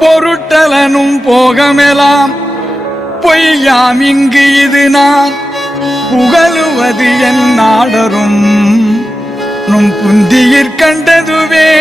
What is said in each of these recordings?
பொருட்டலனும் போகமெலாம். பொய்யாம் இங்கு இது நான். புகழுவது என் நாடரும். நும் புந்தியிற் கண்டதுவே.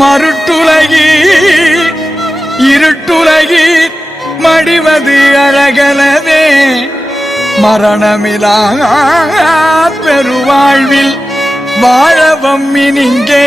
மருட்டுலகி இருட்டுலகி மடிவது அழகலவே. மரணமிலா பெருவாழ்வில் வாழவம்மினிங்கே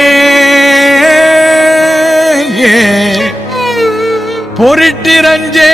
பொருட்டிரஞ்சே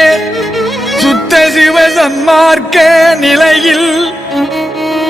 சுத்த சிவ சன்மார்க்க நிலையில்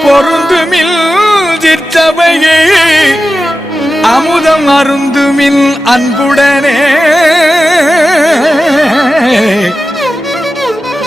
பொருந்துமில் சிற்சபையே. அமுதம் அருந்துமில் அன்புடனே.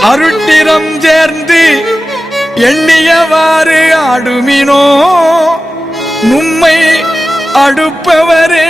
அருட்டிரம் சேர்ந்து எண்ணியவாறு ஆடுமினோ. நும்மை அடுப்பவரே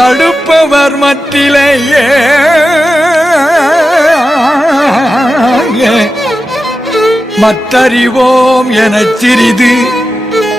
தடுப்பவர் மத்திலேயே மற்றறிவோம் எனச் சிறிது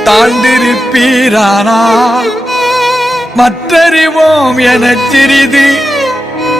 தாழ்ந்திருப்பீரானா? மற்றறிவோம் எனச் சிறிது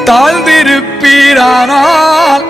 தாழ்ந்திருப்பீரானால்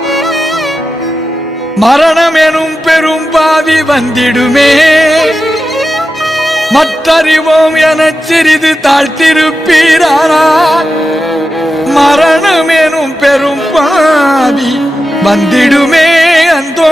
மரணம் எனும் பெரும் பாவி வந்திடுமே. மற்றறிவோம் எனச் சிறிது தாழ்த்திருப்பீரானா மரணம் எனும் பெரும் பாவி வந்திடுமே அந்தோ.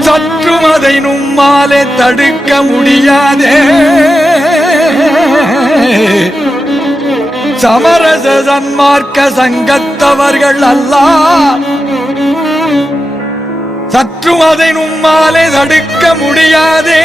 சற்றும் அதை நும்மாலே தடுக்க முடியாதே. சமரச சன்மார்க்க சங்கத்தவர்கள் அல்ல. சற்றும் அதை நும்மாலே தடுக்க முடியாதே.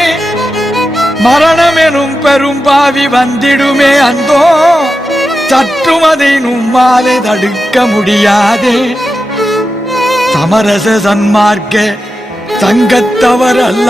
மரணம் எனும் பெரும் பாவி வந்திடுமே அந்தோ சற்றும் அதை நும்மாலே தடுக்க முடியாதே. சமரச சன்மார்க்க சங்கத்தவர் அல்ல.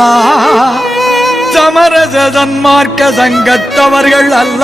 சமரச சன்மார்க்க சங்கத்தவர்கள் அல்ல.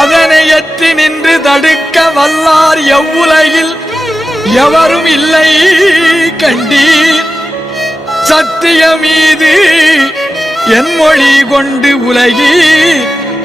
அதனை எத்தி நின்று தடுக்க வல்லார் எவ்வுலகில் எவரும் இல்லை கண்டீர். சத்தியமீது என் மொழி கொண்டு உலகி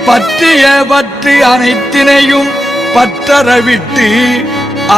பற்றிய பற்று அனைத்தினையும் பற்றறவிட்டு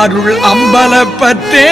அருள் அம்பலப்பற்றே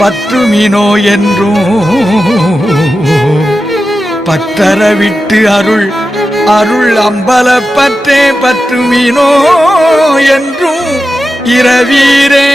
பற்றுமினோ என்றும். பற்றறவிட்டு அருள் அருள் அம்பலப்பற்றே பற்றுமினோ என்றும் இரவீரே.